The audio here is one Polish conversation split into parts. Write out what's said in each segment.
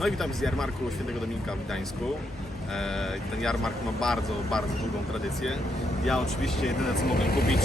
No i witam z jarmarku Świętego Dominika w Gdańsku. E, Ten jarmark ma bardzo, bardzo długą tradycję. Ja oczywiście jedyne co mogłem kupić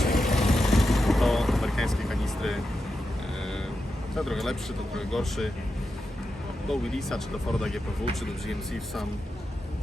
to amerykańskie kanistry. E, Ten trochę lepszy, ten trochę gorszy. Do Willisa, czy do Forda GPW, czy do GMC w sam,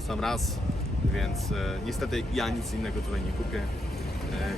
sam raz. Więc e, niestety ja nic innego tutaj nie kupię.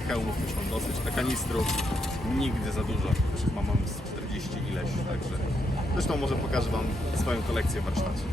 Hełmów już mam dosyć, a kanistrów nigdy za dużo. Już chyba mam zresztą może pokażę Wam swoją kolekcję w warsztacie.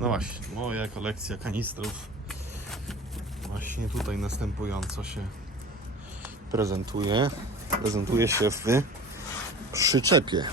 No właśnie, moja kolekcja kanistrów właśnie tutaj następująco się prezentuje. Prezentuje się w przyczepie.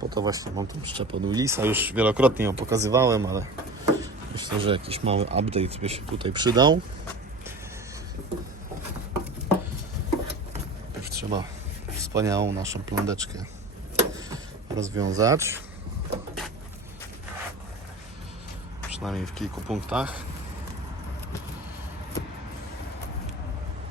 Po to właśnie mam tą przyczepę od Willisa. Już wielokrotnie ją pokazywałem, ale myślę, że jakiś mały update by się tutaj przydał. Już trzeba wspaniałą naszą plądeczkę rozwiązać. Przynajmniej w kilku punktach.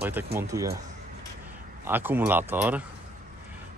Wojtek montuje akumulator,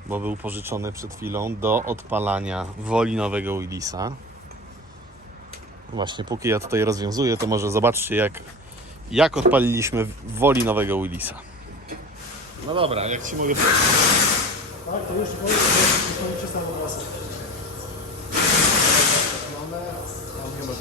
bo był pożyczony przed chwilą do odpalania woli nowego Willisa. Właśnie, póki ja tutaj rozwiązuję, to może zobaczcie, jak, jak odpaliliśmy woli nowego Willisa. No dobra, jak ci mogę? Tak, to że kończy samą masę. Mamy, tam nie ma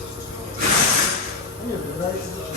No nie wiem, wydaje się, że...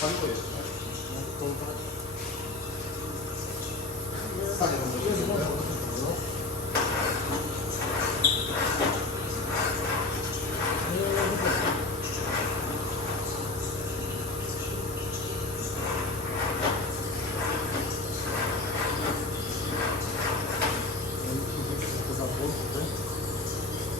Paliwo jest. Jest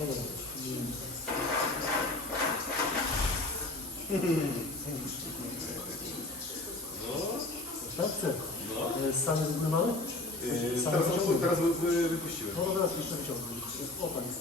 No. Sprawdźcie. No. Same z góry mamy? Same Teraz, wyciągnięte. teraz wy- wy- wypuściłem. No to teraz jeszcze wyciągnę. O, tam jest.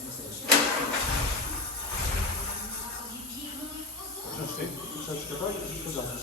Troszeczkę. Troszeczkę tak, troszeczkę dalej.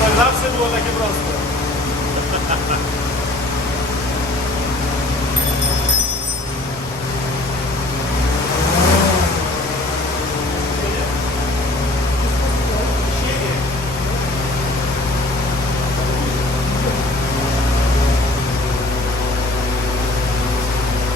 Tak zawsze było takie proste.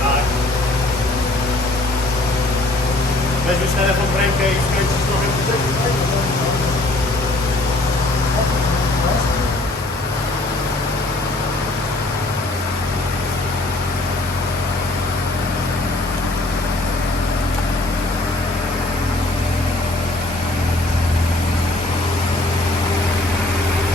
Tak. Weźmiesz telefon w rękę i skręcisz trochę wyżej.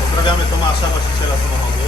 Pozdrawiamy Tomasza, właściciela samochodu.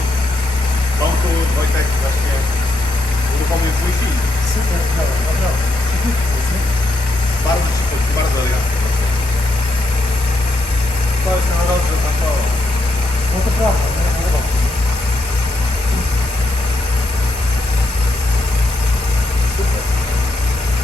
Tomku, Wojtek właśnie uruchomił swój film. Super, dobra, naprawdę. Cichutko jest, nie? Bardzo szybko, bardzo elegancko. To jest na drodze na to. No to prawda, no, ale właśnie. Super.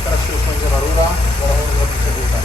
Teraz się już nagrzewa rura, zaraz zrobicie buta.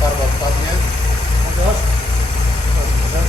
Farba odpadnie. Pokaż. Pokaż może.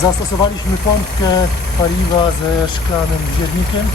Zastosowaliśmy pompkę paliwa ze szklanym ziernikiem.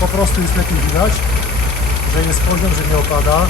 Po prostu jest lepiej widać. że jest poziom, że nie opada.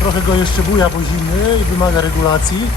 Trochę go jeszcze buja, bo zimny i wymaga regulacji,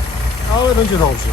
ale będzie dobrze.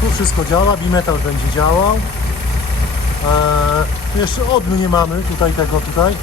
Tu wszystko działa, bimetal będzie działał. Eee, jeszcze odmy nie mamy, tutaj tego tutaj,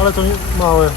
ale to nie, małe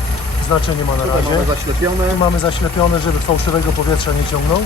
znaczenie ma na Tutaj razie. mamy zaślepione. Tu mamy zaślepione, żeby fałszywego powietrza nie ciągnął. Eee,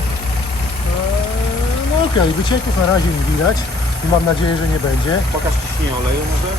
no okej, wycieków na razie nie widać i mam nadzieję, że nie będzie. Pokaż ciśnienie oleju może.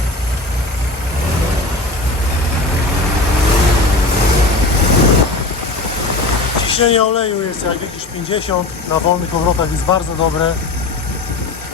Ciśnienie oleju jest jak widzisz 50, na wolnych obrotach jest bardzo dobre.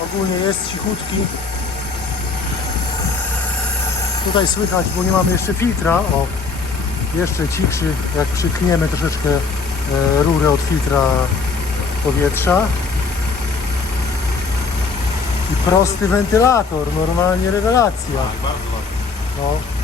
Ogólnie jest cichutki. Tutaj słychać, bo nie mamy jeszcze filtra, o, jeszcze cichszy, jak przytkniemy troszeczkę e, rurę od filtra powietrza. I prosty wentylator, normalnie rewelacja. Tak. No,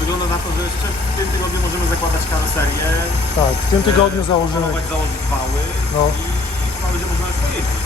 Wygląda na to, że jeszcze w tym tygodniu możemy zakładać karoserię, tak, w tym tygodniu założymy. planować założyć wały No. i chyba będzie można już pojeździć.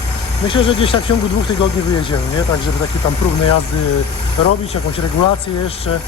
Myślę, że gdzieś tak w ciągu dwóch tygodni wyjedziemy, nie? Tak, żeby takie tam próbne jazdy robić, jakąś regulację jeszcze.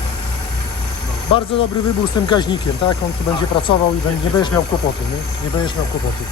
Bardzo dobry wybór z tym gaźnikiem, tak? On tu będzie pracował i nie będziesz miał kłopotu, nie? Nie będziesz miał kłopotu.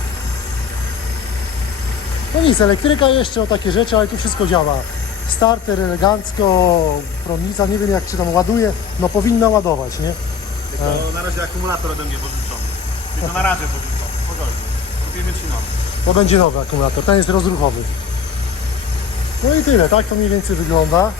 No nic, elektryka jeszcze o takie rzeczy, ale tu wszystko działa. Starter elegancko, prądnica, nie wiem jak czy tam ładuje, no powinna ładować, nie? Tylko na razie akumulator ode mnie pożyczony. Tylko na razie pożyczony, spokojnie. Kupimy ci nowy. To będzie nowy akumulator, ten jest rozruchowy. No i tyle, tak to mniej więcej wygląda.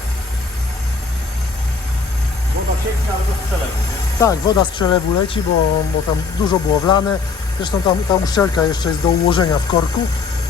Woda cieknie, ale bez przelewu, nie? Tak, woda z przelewu leci, bo, bo tam dużo było wlane. Zresztą tam ta uszczelka jeszcze jest do ułożenia w korku,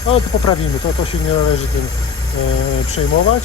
ale to poprawimy, to, to się nie należy tym e, przejmować.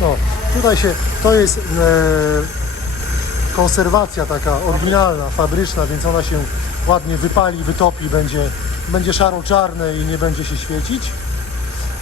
No, tutaj się, to jest e, konserwacja taka oryginalna, fabryczna, więc ona się ładnie wypali, wytopi, będzie, będzie szaro-czarne i nie będzie się świecić.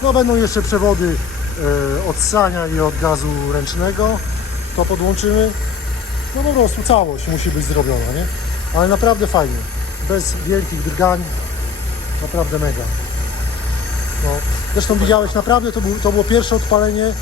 No będą jeszcze przewody e, od ssania i od gazu ręcznego. To podłączymy. No po prostu całość musi być zrobiona, nie? Ale naprawdę fajnie. Bez wielkich drgań. Naprawdę mega. No. Zresztą widziałeś, naprawdę to, był, to było pierwsze odpalenie.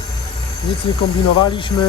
Nic nie kombinowaliśmy.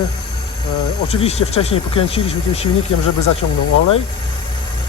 E, oczywiście wcześniej pokręciliśmy tym silnikiem, żeby zaciągnął olej.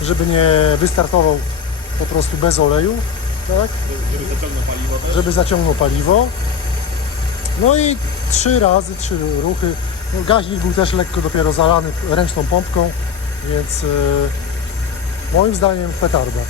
Żeby nie wystartował po prostu bez oleju. Tak? Żeby zaciągnął paliwo też. żeby zaciągnął paliwo. No i trzy razy, trzy ruchy. No, gaźnik był też lekko dopiero zalany ręczną pompką, więc e, moim zdaniem petarda.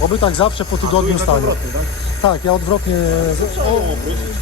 Oby tak zawsze po tygodniu stanie. Tak? Ja odwrotnie o,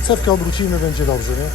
cewkę obrócimy, będzie dobrze, nie?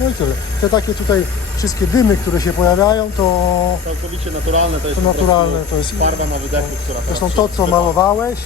No i tyle. Te takie tutaj wszystkie dymy, które się pojawiają, to Całkowicie naturalne, to jest To po naturalne, to jest- na wydechu, która Zresztą teraz to, co malowałeś,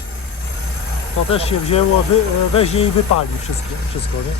to też się wzięło, wy, weźmie i wypali wszystko, wszystko nie?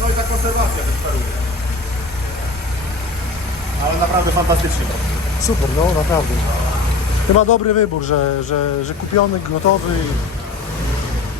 No i ta konserwacja też peruje. Ale naprawdę fantastycznie. Super, no naprawdę. Chyba dobry wybór, że, że, że kupiony, gotowy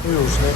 i już, nie?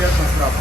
Pierwsza sprawa.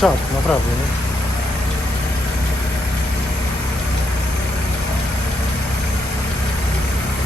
Czad, naprawdę, nie?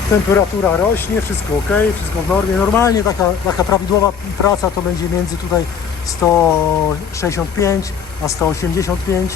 Temperatura rośnie, wszystko ok, wszystko w normie. Normalnie taka, taka prawidłowa praca to będzie między tutaj 165 a 185.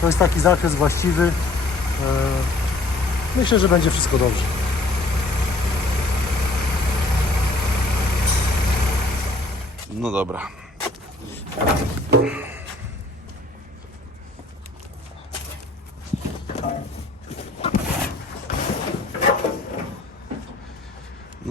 To jest taki zakres właściwy. E, Myślę, że będzie wszystko dobrze. No dobra.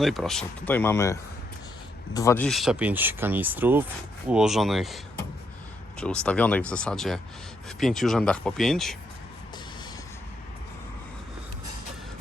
No i proszę, tutaj mamy 25 kanistrów ułożonych, czy ustawionych w zasadzie w pięciu rzędach po 5.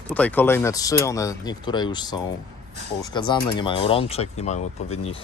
Tutaj kolejne trzy, one niektóre już są pouszkadzane, nie mają rączek, nie mają odpowiednich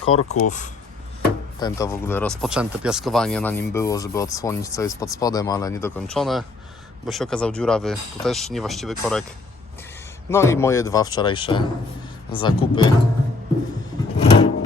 korków. Ten to w ogóle rozpoczęte piaskowanie na nim było, żeby odsłonić co jest pod spodem, ale niedokończone, bo się okazał dziurawy. Tu też niewłaściwy korek. No i moje dwa wczorajsze zakupy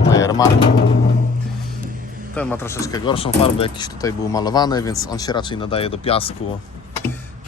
na jarmarku. Ten ma troszeczkę gorszą farbę, jakiś tutaj był malowany, więc on się raczej nadaje do piasku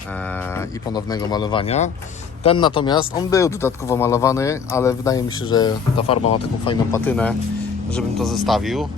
e, i ponownego malowania. Ten natomiast, on był dodatkowo malowany, ale wydaje mi się, że ta farba ma taką fajną patynę, żebym to zestawił.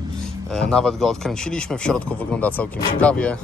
E, nawet go odkręciliśmy, w środku wygląda całkiem ciekawie.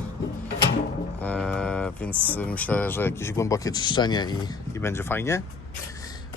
E, więc myślę, że jakieś głębokie czyszczenie i, i będzie fajnie.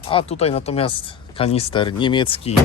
A tutaj natomiast kanister niemiecki.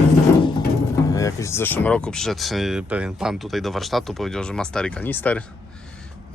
E, Jakoś w zeszłym roku przyszedł e, pewien pan tutaj do warsztatu, powiedział, że ma stary kanister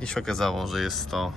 i się okazało, że jest to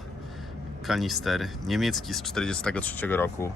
kanister niemiecki z 43 roku.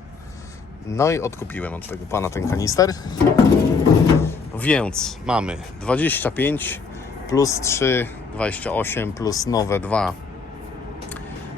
No i odkupiłem od tego pana ten kanister. Więc mamy 25 plus 3, 28 plus nowe 2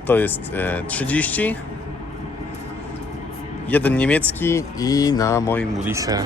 to jest e, 30. Jeden niemiecki i na moim Mulisie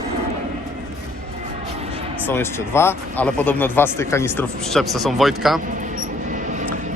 są jeszcze dwa, ale podobno dwa z tych kanistrów w szczepce są Wojtka.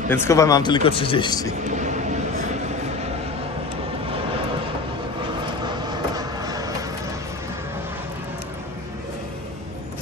Więc chyba mam tylko 30.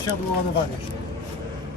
Siadło ładowanie.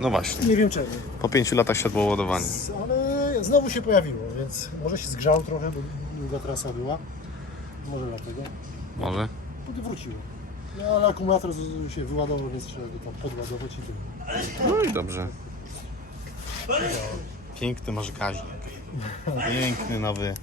No właśnie, Nie wiem czemu. po pięciu latach siadło ładowanie. Ale znowu się pojawiło, więc może się zgrzał trochę, bo długa trasa była. Może dlatego. Może? Potem wróciło. No, ale akumulator z- się wyładował, więc trzeba go tam podładować i tyle. No i dobrze. Piękny masz gaźnik. Piękny nowy,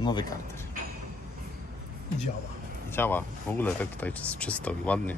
nowy karter. I działa. I Działa. W ogóle tak tutaj jest czysto i ładnie.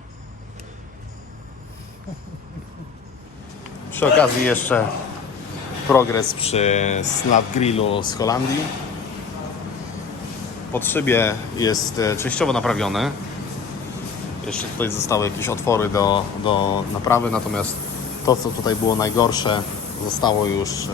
Przy okazji jeszcze progres przy Slat Grillu z Holandii. Pod szybie jest e, częściowo naprawione. Jeszcze tutaj zostały jakieś otwory do, do naprawy, natomiast to, co tutaj było najgorsze, zostało już e,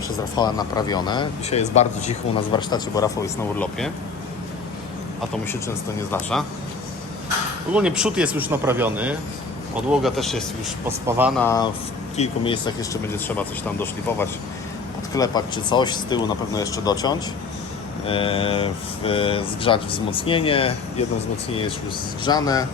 przez Rafała naprawione. Dzisiaj jest bardzo cicho u nas w warsztacie, bo Rafał jest na urlopie a to mi się często nie zdarza. Ogólnie przód jest już naprawiony, podłoga też jest już pospawana, w kilku miejscach jeszcze będzie trzeba coś tam doszlifować, odklepać czy coś, z tyłu na pewno jeszcze dociąć. E, w, zgrzać wzmocnienie, jedno wzmocnienie jest już zgrzane,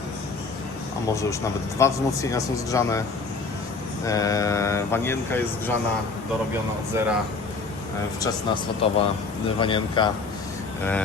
a może już nawet dwa wzmocnienia są zgrzane. E, wanienka jest zgrzana, dorobiona od zera, e, wczesna asfaltowa wanienka.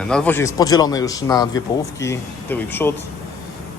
Nadwozie jest podzielone już na dwie połówki, tył i przód.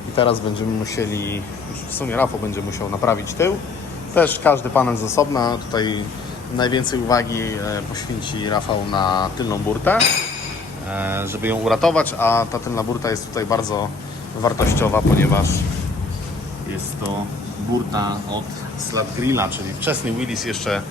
I teraz będziemy musieli, w sumie Rafał będzie musiał naprawić tył. Też każdy panel z osobna. Tutaj najwięcej uwagi poświęci Rafał na tylną burtę, żeby ją uratować, a ta tylna burta jest tutaj bardzo wartościowa, ponieważ jest to burta od Slat Grilla, czyli wczesny Willis jeszcze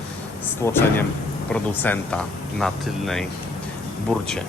z tłoczeniem producenta na tylnej burcie.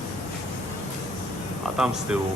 A tam z tyłu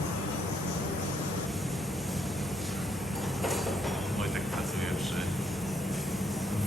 Wojtek pracuje przy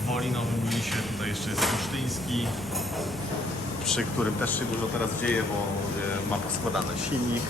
Wolinowym Willisie. Tutaj jeszcze jest Olsztyński, przy którym też się dużo teraz dzieje, bo e, ma poskładany silnik.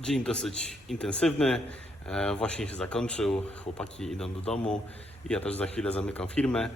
Dzień dosyć intensywny. E, Właśnie się zakończył. Chłopaki idą do domu. Ja też za chwilę zamykam firmę.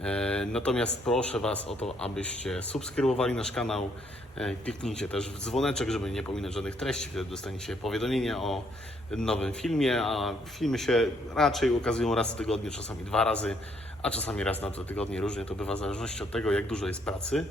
E, Natomiast proszę Was o to, abyście subskrybowali nasz kanał. E, Kliknijcie też w dzwoneczek, żeby nie pominąć żadnych treści. Wtedy dostaniecie powiadomienia o nowym filmie. A filmy się raczej ukazują raz w tygodniu, czasami dwa razy, a czasami raz na dwa tygodnie. Różnie to bywa w zależności od tego, jak dużo jest pracy.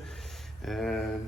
E,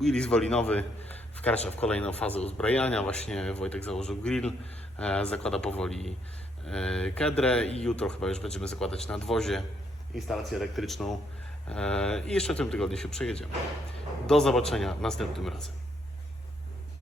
Willis Wolinowy wkracza w kolejną fazę uzbrajania. Właśnie Wojtek założył grill, zakłada powoli kedrę i jutro chyba już będziemy zakładać nadwozie, instalację elektryczną e, i jeszcze w tym tygodniu się przejedziemy. Do zobaczenia następnym razem.